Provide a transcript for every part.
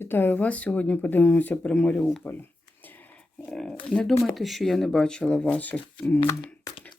Вітаю вас. Сьогодні подивимося про Маріуполь. Е, Не думайте, що я не бачила ваших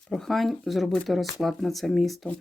прохань зробити розклад на це місто.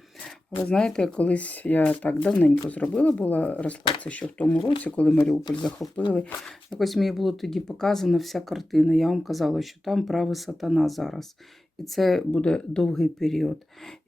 Але знаєте, колись я так давненько зробила, була розклад це ще в тому році, коли Маріуполь захопили. Якось мені було тоді показана вся картина. Я вам казала, що там правий сатана зараз. І це буде довгий період.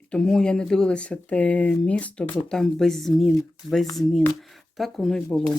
Тому я не дивилася те місто, бо там без змін, без змін. Так воно й було.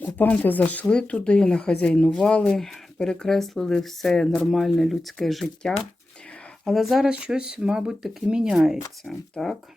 Окупанти зайшли туди, нахазяйнували, перекреслили все нормальне людське життя. Але зараз щось, мабуть, таки міняється. так?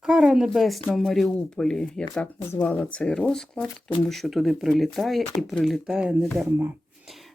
Кара небесна в Маріуполі, я так назвала цей розклад, тому що туди прилітає і прилітає не дарма.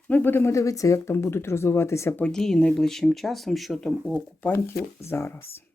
Ну і будемо дивитися, як там будуть розвиватися події найближчим часом, що там у окупантів зараз.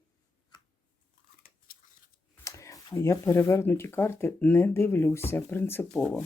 А я перевернуті карти не дивлюся принципово.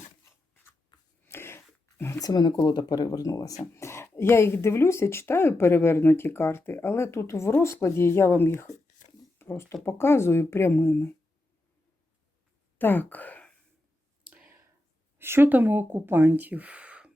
Це в мене колода перевернулася. Я їх дивлюся, читаю перевернуті карти, але тут в розкладі я вам їх просто показую прямими. Так, що там у окупантів?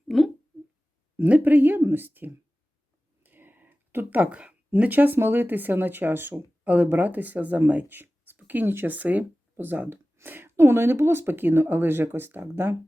Ну, неприємності. Тут так, не час молитися на чашу, але братися за меч. Спокійні часи позаду. Ну, воно і не було спокійно, але ж якось так, да?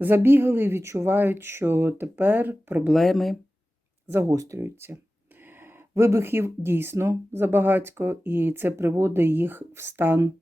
Забігали і відчувають, що тепер проблеми загострюються. Вибухів дійсно забагацько, і це приводить їх в стан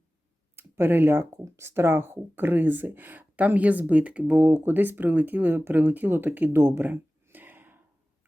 переляку, страху, кризи. Там є збитки, бо кудись прилетіло, прилетіло таки добре.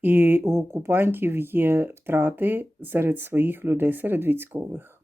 І у окупантів є втрати серед своїх людей, серед військових.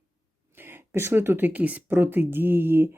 Пішли тут якісь протидії,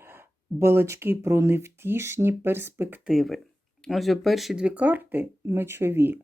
балачки про невтішні перспективи. Ось перші дві карти мечові,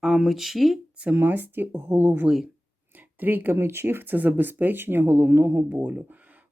а мечі це масті голови. Трійка мечів це забезпечення головного болю.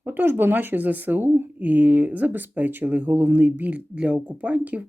Отож, бо наші ЗСУ і забезпечили головний біль для окупантів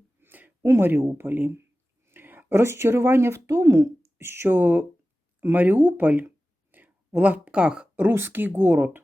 у Маріуполі. Розчарування в тому, що Маріуполь в лапках «Руський город»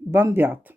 бомбять.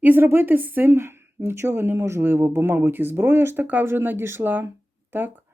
І зробити з цим нічого неможливо, бо, мабуть, і зброя ж така вже надійшла. так?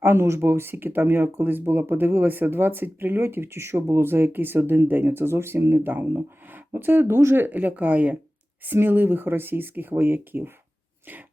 А ну ж, бо скільки там я колись була, подивилася, 20 прильотів чи що було за якийсь один день. Це зовсім недавно. Ну, Це дуже лякає сміливих російських вояків.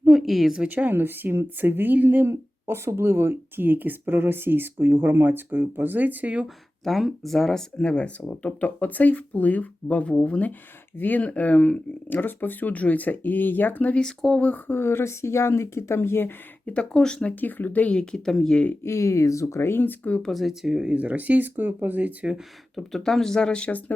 Ну і, звичайно, всім цивільним, особливо ті, які з проросійською громадською позицією, там зараз не весело. Тобто, оцей вплив бавовни він ем, розповсюджується і як на військових е, росіян, які там є, і також на тих людей, які там є, і з українською позицією, і з російською позицією. Тобто там ж зараз щас не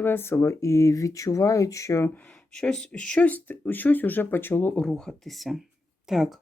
весело і відчувають, що щось, щось, щось уже почало рухатися. Так.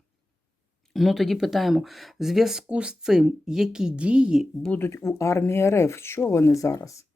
Ну, тоді питаємо: в зв'язку з цим, які дії будуть у армії РФ? Що вони зараз?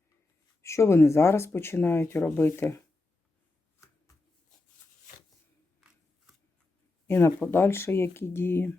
Що вони зараз починають робити? І на подальше які дії?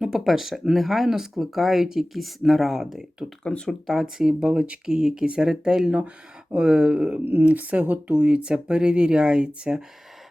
Ну, по-перше, негайно скликають якісь наради, тут консультації, балачки, якісь ретельно е, все готується, перевіряється,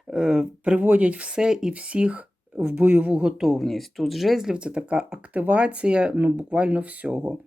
е, приводять все і всіх в бойову готовність. Тут жезлів це така активація ну, буквально всього.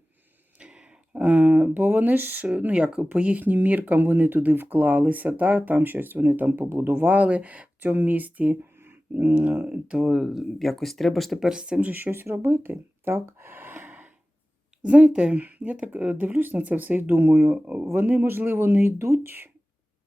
Е, Бо вони ж, ну як по їхнім міркам вони туди вклалися, та? там щось вони там побудували в цьому місті, то якось треба ж тепер з цим же щось робити. так? Знаєте, я так е, дивлюсь на це все і думаю, вони, можливо, не йдуть,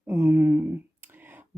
ем,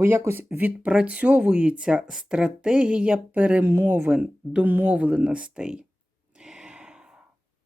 бо якось відпрацьовується стратегія перемовин, домовленостей.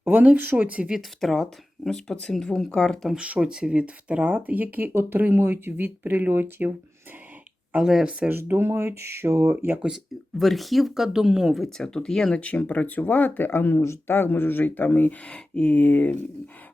Вони в шоці від втрат, ось по цим двом картам в шоці від втрат, які отримують від прильотів. Але все ж думають, що якось верхівка домовиться. Тут є над чим працювати, а ну ж так, може вже й там і, і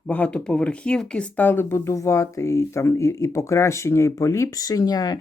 багатоповерхівки стали будувати, і там і, і покращення, і поліпшення.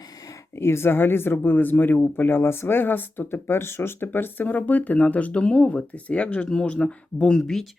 І взагалі зробили з Маріуполя Лас-Вегас, то тепер що ж тепер з цим робити? Треба ж домовитися. Як же можна бомбити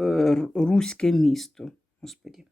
е, руське місто? Господі.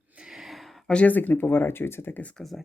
Аж язик не поворачується таке сказати.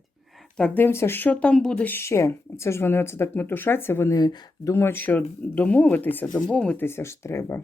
Так, дивимося, що там буде ще. Це ж вони оце так метушаться, вони думають, що домовитися, домовитися ж треба.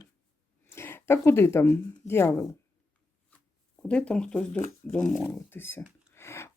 Та куди там, дьявол? Куди там хтось домовитися?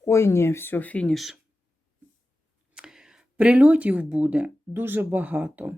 Ой, ні, все, фініш. Прильотів буде дуже багато.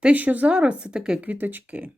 Те, що зараз, це таке квіточки.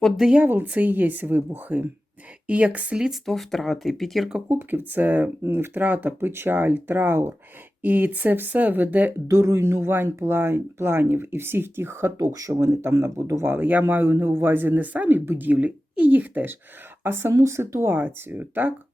От диявол це і є вибухи. І як слідство втрати. П'ятірка кубків це втрата, печаль, траур. І це все веде до руйнувань планів і всіх тих хаток, що вони там набудували. Я маю на увазі не самі будівлі, і їх теж, а саму ситуацію. так?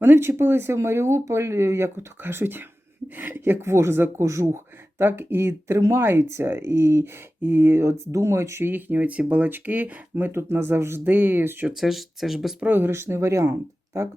Вони вчепилися в Маріуполь, е, як ото кажуть, як вож за кожух, так, і тримаються, і, і от думають, що їхні ці балачки, ми тут назавжди, що це ж, це ж безпроіграшний варіант. Так?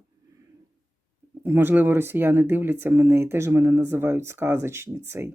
Можливо, росіяни дивляться мене і теж мене називають сказочницею.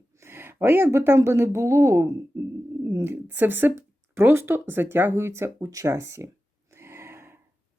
А як би там би не було, це все просто затягується у часі.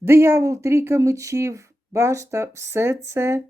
Диявол, трійка мечів, башта, все це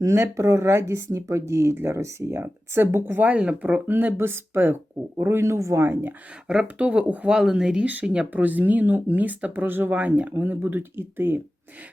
не про радісні події для росіян. Це буквально про небезпеку, руйнування, раптове ухвалене рішення про зміну міста проживання. Вони будуть іти.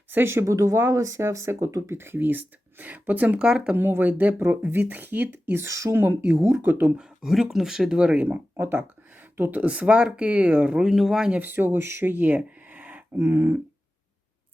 Все, що будувалося, все коту під хвіст. По цим картам мова йде про відхід із шумом і гуркотом, грюкнувши дверима. Отак. Тут сварки, руйнування всього, що є.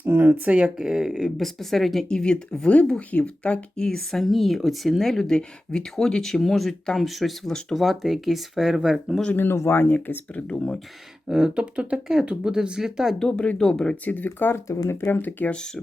Е, Це як е, безпосередньо і від вибухів, так і самі оці нелюди, відходячи, можуть там щось влаштувати, якийсь фейерверк, ну, може, мінування якесь придумають. Е, Тобто таке, тут буде взлітати добре і добре. Ці дві карти, вони прям такі аж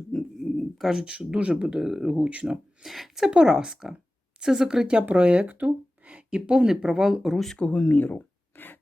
кажуть, що дуже буде гучно. Це поразка, це закриття проєкту і повний провал руського міру.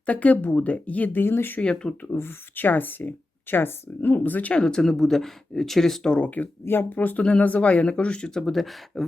Таке буде. Єдине, що я тут в часі. Час, ну, звичайно, це не буде е, через 100 років. Я просто не називаю, я не кажу, що це буде,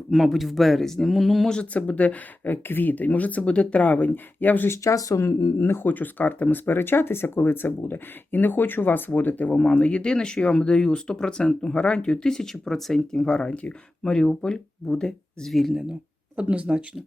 мабуть, в березні. Ну, ну, може, це буде е, квітень, може, це буде травень. Я вже з часом не хочу з картами сперечатися, коли це буде, і не хочу вас вводити в оману. Єдине, що я вам даю 100% гарантію, 1000% гарантію. Маріуполь буде звільнено. Однозначно.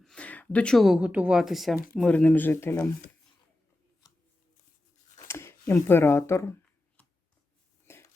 До чого готуватися мирним жителям? Імператор,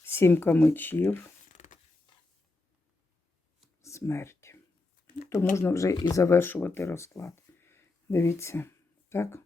сімка мечів, смерть. Ну, То можна вже і завершувати розклад. Дивіться, так?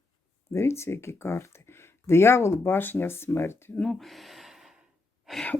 Дивіться, які карти. Диявол, башня, смерть. Ну,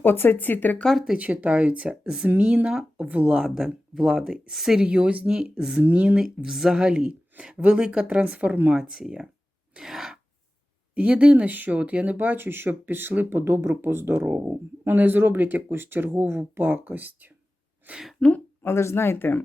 оце ці три карти читаються. Зміна влади, влади. Серйозні зміни взагалі. Велика трансформація. Єдине, що от я не бачу, щоб пішли по добру, по здорову. Вони зроблять якусь чергову пакость. Ну, але ж знаєте,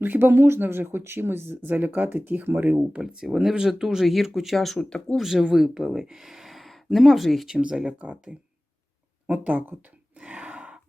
ну хіба можна вже хоч чимось залякати тих маріупольців? Вони вже ту вже гірку чашу таку вже випили. Нема вже їх чим залякати. Отак от.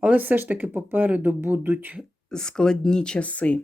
Але все ж таки попереду будуть складні часи.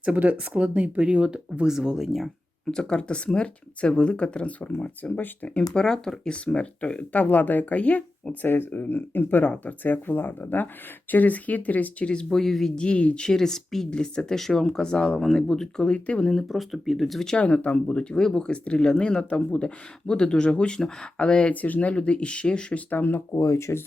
Це буде складний період визволення. Це карта смерть, це велика трансформація. Бачите, імператор і смерть. Та влада, яка є, оце ем, імператор, це як влада. Да? Через хитрість, через бойові дії, через підлість, це те, що я вам казала, вони будуть коли йти, вони не просто підуть. Звичайно, там будуть вибухи, стрілянина там буде, буде дуже гучно, але ці ж нелюди іще щось там накоють, щось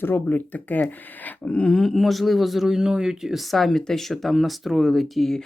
зроблять таке. Можливо, зруйнують самі те, що там настроїли ті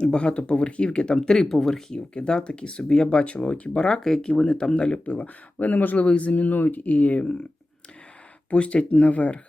багатоповерхівки, там три поверхівки, да, такі собі. Я бачила оті бараки, які вони там наліпили. Вони, можливо, їх замінують і пустять наверх.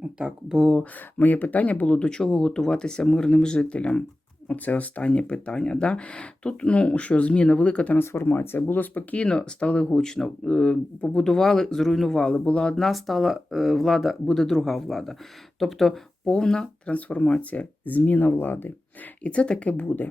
Отак. Бо моє питання було, до чого готуватися мирним жителям. Оце останнє питання. Да? Тут, ну що, зміна, велика трансформація. Було спокійно, стало гучно. Е, Побудували, зруйнували. Була одна стала е, влада, буде друга влада. Тобто повна трансформація, зміна влади. І це таке буде.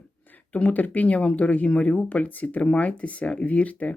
Тому терпіння вам, дорогі маріупольці, тримайтеся, вірте,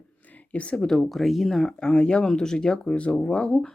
і все буде Україна. А я вам дуже дякую за увагу,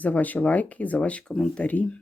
за ваші лайки, за ваші коментарі.